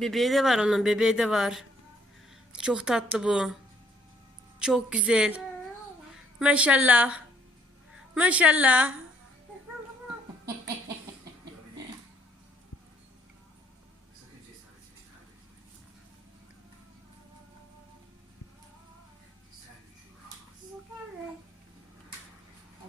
Bebeği de var onun bebeği de var. Çok tatlı bu. Çok güzel. Maşallah. Maşallah.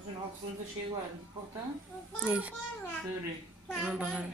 Önce altında şey var. Porta. Ne? Böyle. Hemen bakalım.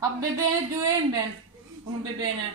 Ha bebeğine döveyim ben. Bunun bebeğine.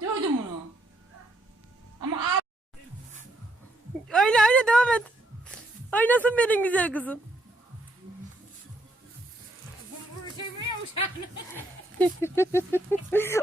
Dövdüm bunu. Ama abi. Oyna oyna devam et. Oynasın benim güzel kızım. Bunu çekmiyormuş.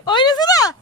Oynasana.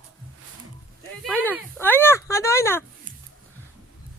Oyna. Oyna. Hadi oyna.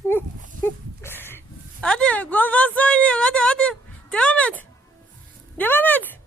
hadi gol bastı oynuyor. Hadi hadi. Devam et. Devam et.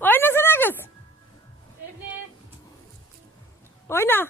Oynasana kız. Evne. Oyna.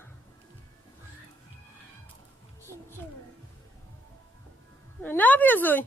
Ne yapıyorsun?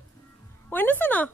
Oynasana.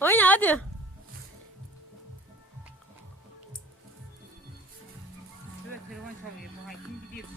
Oyna hadi. Evet telefon çalıyor. Bu kim gidiyor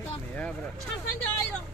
oldu toprakta? Ya bırak. Sen de ayrıl.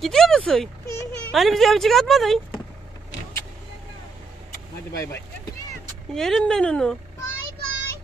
Gidiyor musun? Hani bize öpücük atmadın? Hadi bay bay. Yerim ben onu. Bay bay.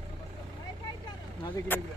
Hadi güle güle.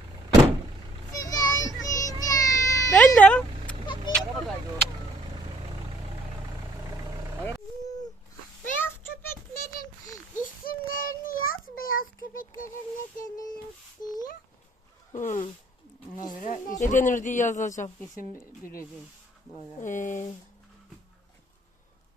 Ne denir diye yazacağım. isim bileceğiz. Böyle. Ee,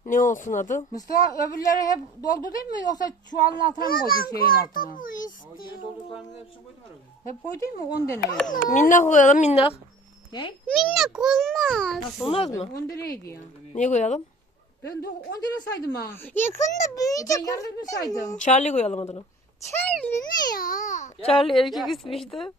ne olsun adı? Mustafa öbürleri hep doldu değil mi yoksa çuvalın altına mı koydun şeyin altına? Hep koydun mu 10 tane? Minnak koyalım minnak. Ne? Minnak olmaz. Olmaz mı? 10 taneydi ya. Ne koyalım? Ben de 10 tane saydım ha. Yakında E büyüyecek. ben yanlış mı saydım? Charlie koyalım adını. Charlie ne ya? Charlie erkek ismi işte.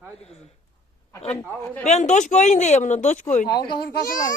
Hadi kızım. Ben Doç koyun diye buna Doç koyun. Havluda hırkası var.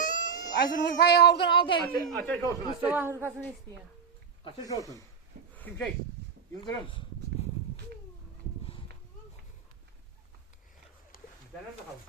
Aysun hırkayı havludan al da Ateş, ateş olsun ateş. Mustafa hırkasını istiyor. Ateş olsun. Şimşek. Yıldırım. Dene bakalım.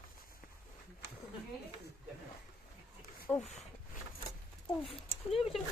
Ne biçim?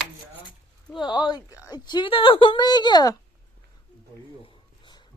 Ay, çividen olmaya ki. Boyu yok.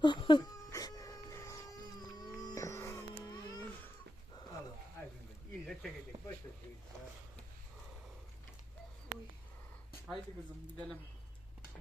İlle çekecek. Boş ver. Haydi kızım gidelim.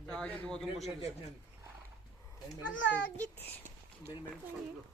Daha gidip odun boşalacak. Defne'm. Benim elim Allah git. Benim elim çocuk.